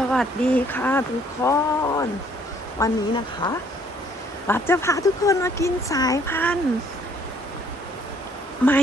สวัสดีค่ะทุกคน วันนี้นะคะรัฐจะพาทุกคนมากินสายพันธุ์ใหม่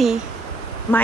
ไหม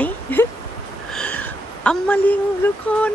อัมมาลิงทุกคน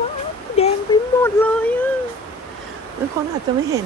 ว้าวแดงไปหมดเลยอะทุกคนอาจจะไม่เห็น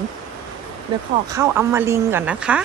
เดี๋ยวขอเข้าอัมมาลิงก่อนนะคะ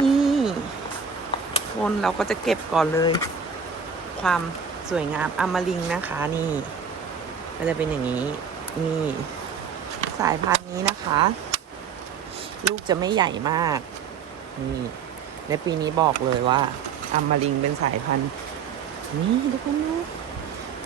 นี่คนเราก็จะเก็บก่อนเลย ความสวยงามอัมมาลิงนะคะนี่ ก็จะเป็นอย่างนี้นี่สายพันธุ์นี้นะคะ ลูกจะไม่ใหญ่มากนี่และปีนี้บอกเลยว่าอัมมาริงเป็นสายพันธุ์นี่ทุกคนดู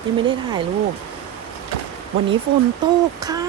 ยังไม่ได้ถ่ายรูป วันนี้ฝนตกค่ะ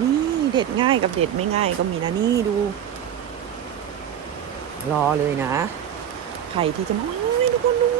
นี่เด็ดง่ายกับเด็ดไม่ง่ายก็มีนะนี่ดู รอเลยนะ ใครที่จะมาทุกคนดู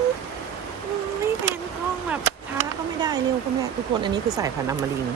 ไม่แพนกล้องแบบ ช้าก็ไม่ได้เร็วก็ไม่ได้ทุกคนอันนี้คือสายพันธุ์อมริน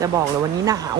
จะบอกเลยวันนี้หนาว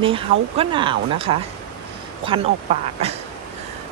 ในเฮาก็หนาวนะคะ ควันออกปาก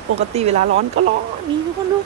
ปกติเวลาร้อนก็ร้อนนี่ทุกคนดู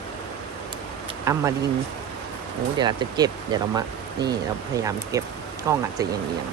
อมรินโอ้เดี๋ยวเราจะเก็บ เดี๋ยวเรามา นี่เราพยายามเก็บกล้องอาจจะเอียง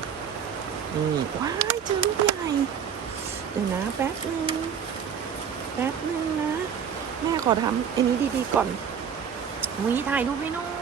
ๆนี่ว้ายเจอลูกใหญ่เดี๋ยวนะแป๊บนึงแป๊บนึงนะ แม่ขอทำอันนี้ดีๆก่อนวิถ่ายรูปให้หน่อย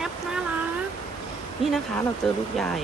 แคปน่ารัก นี่นะคะเราเจอลูกใหญ่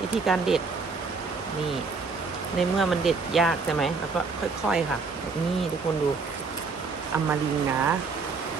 วิธีการเด็ด นี่ ในเมื่อมันเด็ดยากใช่ไหมแล้วก็ค่อยๆค่ะ นี่ทุกคนดูอมมาริงนะ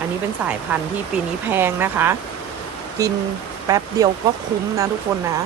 อันนี้เป็นสายพันธุ์ที่ปีนี้แพงนะคะ กินแป๊บเดียวก็คุ้มนะทุกคนนะ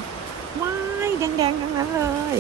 ว้ายแดงๆทั้งนั้นเลย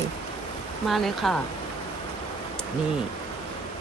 มาเลยค่ะ นี่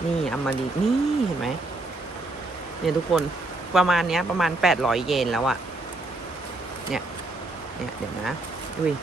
นี่อมมารินี่เห็นไหมเนี่ยทุกคนประมาณเนี้ยประมาณแปดร้อยเยนแล้วอะเนี่ย เนี่ยเดี๋ยวนะดุย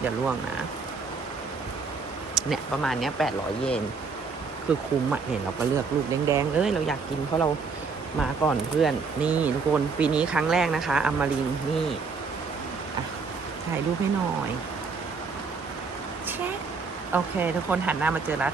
อย่าล่วงนะ เนี่ยประมาณเนี้ยแปดร้อยเยน คือคุ้มอะเนี่ยเราก็เลือกลูกแดงๆเลยเราอยากกินเพราะเรามาก่อนเพื่อน นี่ทุกคน ปีนี้ครั้งแรกนะคะอมมารินนี่อะถ่ายรูปให้หน่อยเช็คโอเค ทุกคนหันหน้ามาเจอรัฐ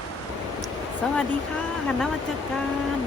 สวัสดีค่ะ หันหน้ามาเจอกัน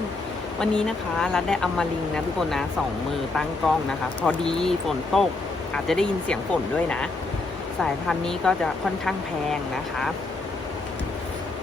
วันนี้นะคะรัฐได้เอามาลิงนะทุกคนนะสองมือตั้งกล้องนะคะ พอดีฝนตก อาจจะได้ยินเสียงฝนด้วยนะ สายพันธุ์นี้ก็จะค่อนข้างแพงนะคะ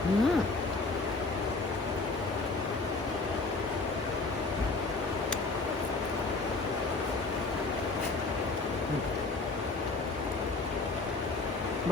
อืม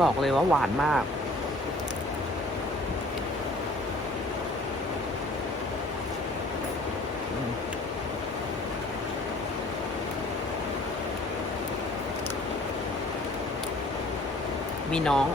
บอกเลยว่าหวานมาก มีน้อง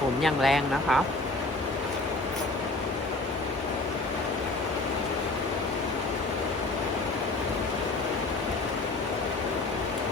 ผมย่างแรงนะคะ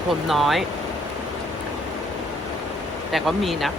คนน้อย แต่ก็มีนะ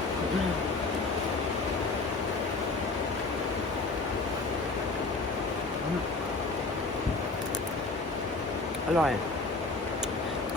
อร่อย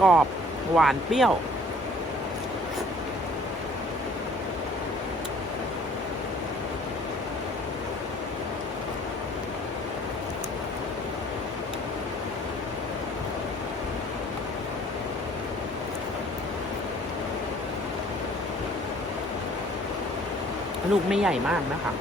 กรอบ หวานเปรี้ยว ลูกไม่ใหญ่มากนะคะ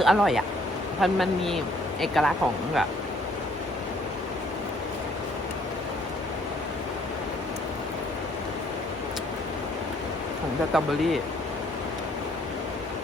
ออร่อยอะ่ะมันมันมีเอกลักษณ์ของแบบของสตรอเบอรี่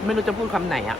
ไม่รู้จะพูดคำไหนอะ่ะ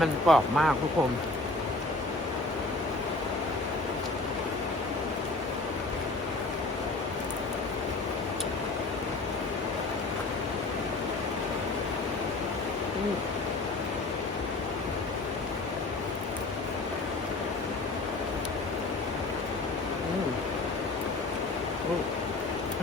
มันกรอบมากทุกคน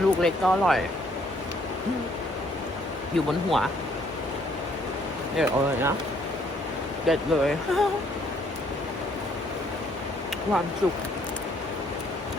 ลูกเล็กก็อร่อย อยู่บนหัวเดี๋ยวเอาเลยนะเด็ดเลย ความสุข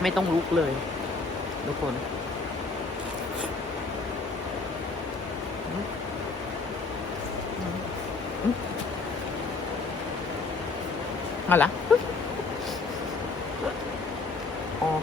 ไม่ต้องลุกเลย ทุกคนอืมาละอ๋อ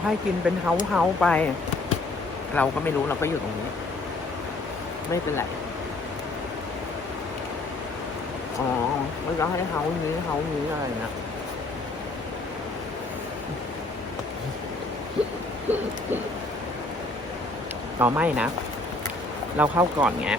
ให้กินเป็นเฮาเฮาไป เราก็ไม่รู้เราก็อยู่ตรงนี้ ไม่เป็นไร อ๋อมันก็ให้เฮานี้เฮานี้อะไรนะเราไม่นะ เราเข้าก่อนไง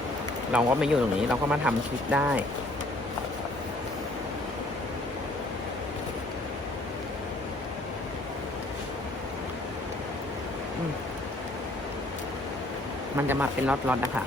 เราก็ไม่อยู่ตรงนี้ เราก็มาทำคลิปได้ มันจะมาเป็นล็อตๆนะคะ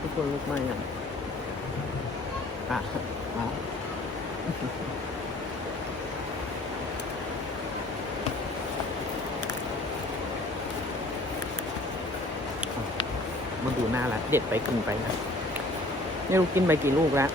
ทุกคนลุกมาอย่างอะเอามาดูหน้าละ เด็ดไปกินไปนะไม่รู้กินไปกี่ลูกแล้ว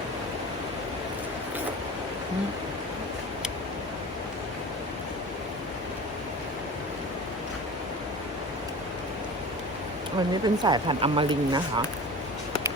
อืมอันนี้เป็นสายพันธุ์อมรินนะคะ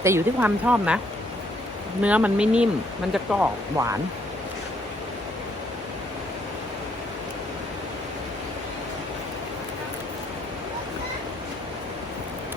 แต่อยู่ที่ความชอบนะ เนื้อมันไม่นิ่ม มันจะกรอบหวาน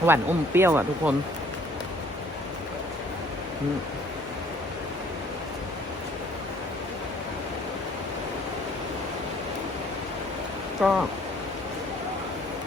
หวานอมเปรี้ยวอะทุกคนก็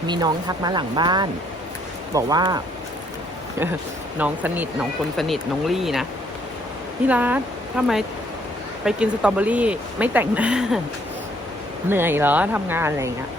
มีน้องทักมาหลังบ้าน บอกว่า น้องสนิทน้องคนสนิทน้องลี่นะพี่รัฐทำไมไปกินสตรอเบอรี่ไม่แต่งหน้า เหนื่อยเหรอทำงานอะไรอย่างเงี้ย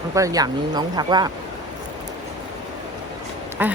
แล้วก็อย่างนี้น้องทักว่าอะ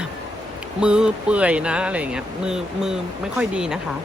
มือเปื่อยนะ อะไรเงี้ย มือมือไม่ค่อยดีนะคะ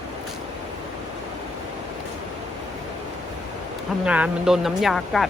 ทำงานมันโดนน้ำยากัด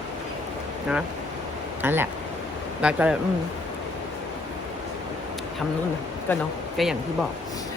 นะนั่นแหละเราจะอืมทำนู่นก็เนาะก็อย่างที่บอก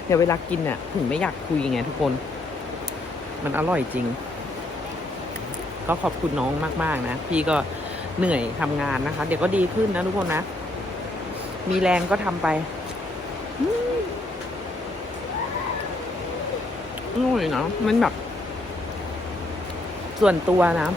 แต่เวลากินเนี่ยถึงไม่อยากคุยไงทุกคน มันอร่อยจริง ก็ขอบคุณน้องมาก ๆ นะ พี่ก็เหนื่อยทำงานนะคะ เดี๋ยวก็ดีขึ้นนะทุกคนนะ มีแรงก็ทำไปอืมอร่อยนะมันแบบ ส่วนตัวนะ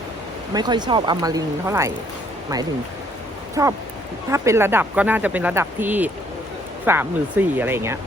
ไม่ค่อยชอบอมรินเท่าไหร่ หมายถึง ชอบถ้าเป็นระดับก็น่าจะเป็นระดับที่สามหรือสี่อะไรอย่างเงี้ย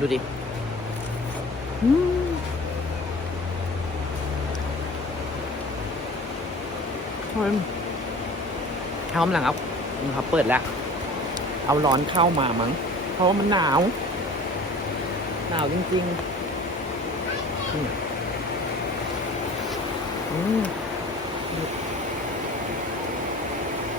ดูดิเฮ้ยเอาหลังเอาเขาเปิดแล้ว เอาร้อนเข้ามามั้ง เพราะว่ามันหนาว หนาวจริงๆ อ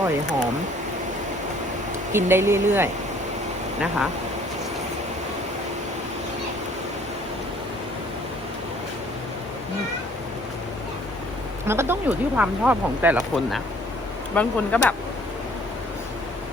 ร่อยหอม กินได้เรื่อย ๆ นะคะมมันก็ต้องอยู่ที่ความชอบของแต่ละคนนะ บางคนก็แบบ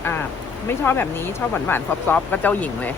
อ่า ไม่ชอบแบบนี้ชอบหวานๆซอฟๆก็เจ้าหญิงเลย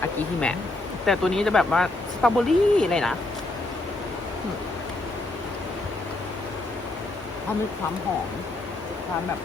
อากิฮิแมะ แต่ตัวนี้จะแบบว่าสตรอเบอรี่เลยนะเขามีความหอม ความแบบ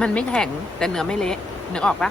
มันไม่แข็ง แต่เนื้อไม่เละนึกออกปะ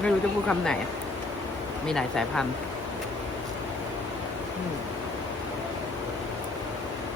ไม่รู้จะพูดคำไหน มีหลายสายพันธุ์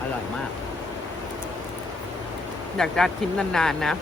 อร่อยมาก อยากจะกินนานๆนะ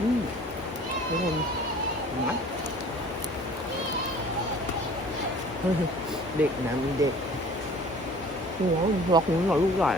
อืมทุกคนเห็นไหมเฮ้ยเด็กนะมีเด็กหัวล็อกหูหน่อยลูกใหญ่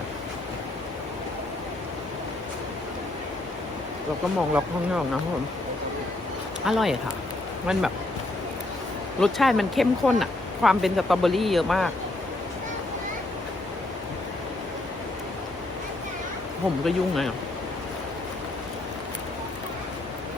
เราก็มองล็อกข้างนอกนะทุกคนอร่อยค่ะ มันแบบ รสชาติมันเข้มข้นอะ ความเป็นสตรอเบอรี่เยอะมาก ผมก็ยุ่งไง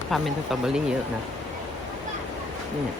ความเป็นสตรอเบอรี่เยอะนะนี่เนี่ย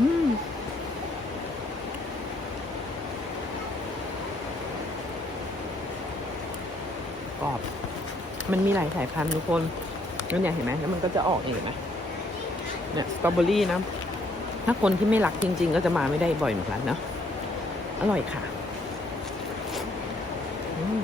อืมกรอบ มันมีหลายสายพันธุ์ทุกคนแล้วเนี่ยเห็นไหมแล้วมันก็จะออกเองเห็นไหมเนี่ยสตรอเบอรี่นะ ถ้าคนที่ไม่รักจริง ๆ ก็จะมาไม่ได้บ่อยเหมือนกันเนาะอร่อยค่ะอืม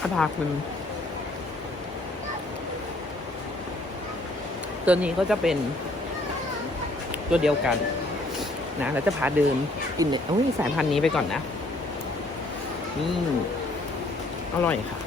ข้าพาคุณตัวนี้ก็จะเป็นตัวเดียวกัน นะแล้วจะพาเดินกินเอ้ยสายพันธุ์นี้ไปก่อนนะนี่อร่อยค่ะ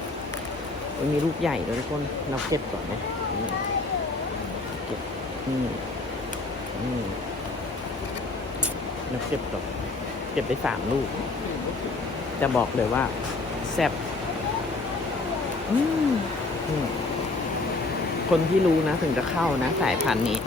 มันมีลูกใหญ่ด้วยทุกคนเราเก็บก่อนนะเก็บอืมอืมเราเก็บก่อนเก็บไปสามลูก จะบอกเลยว่า แซ่บอืมอืมคนที่รู้นะ ถึงจะเข้านะ สายพันธุ์นี้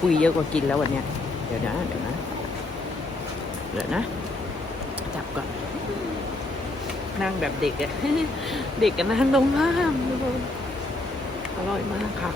คุยเยอะกว่ากินแล้ววันเนี้ย เดี๋ยวนะ เดี๋ยวนะ เดี๋ยวนะ จับก่อน นั่งแบบเด็กอะเด็กกันนั่งตรงข้ามทุกคนอร่อยมากค่ะ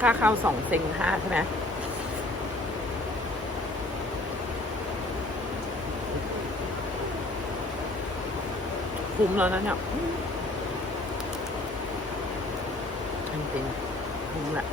ค่าเข้าสองเซงห้าใช่ไหม คุ้มแล้วนะเนี่ยจริงๆคุ้มแหละ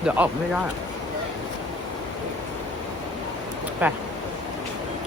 เดี๋ยวออกไม่ได้ไป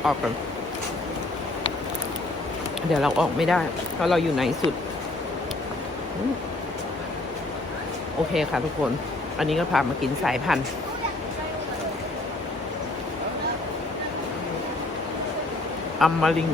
ออกกันเดี๋ยวเราออกไม่ได้ เพราะเราอยู่ไหนสุด โอเคค่ะทุกคน อันนี้ก็พามากินสายพันธุ์ อัมมาริง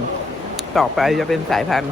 ต่อไปจะเป็นสายพันธุ์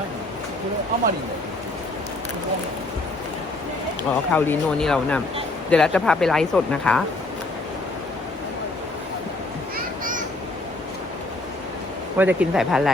อ๋อคาลิโนนี่เรานำเดี๋ยวเราจะพาไปไลฟ์สดนะคะ ว่าจะกินสายพันธุ์อะไร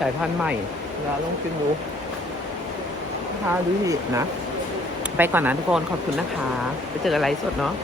สายพันธุ์ใหม่เราต้องกินดูนะะดูสินะ ไปก่อนนะทุกคน ขอบคุณนะคะ ไปเจออะไรสดเนาะ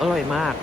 อร่อยมาก